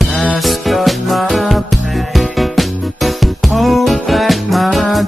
Mask up my pain.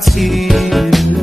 Tears.